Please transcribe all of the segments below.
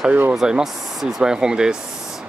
おはようございます。イズバイホームです。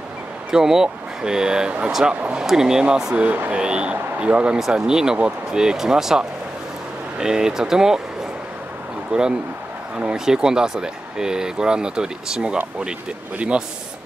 今日も、えー、あちら奥に見えます、えー、岩神山に登ってきました、えー、とてもご覧あの冷え込んだ朝で、えー、ご覧の通り霜が降りております。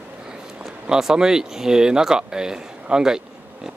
まあ、寒い、えー、中、えー、案外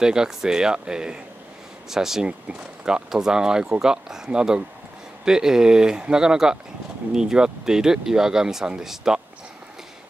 大学生や、えー、写真家登山愛好家などで、えー、なかなかにぎわっている岩神さんでした、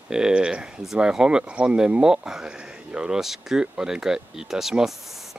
えー、イズマイホーム本年も、よろしくお願いいたします。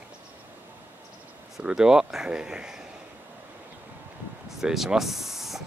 それでは、えー、失礼します。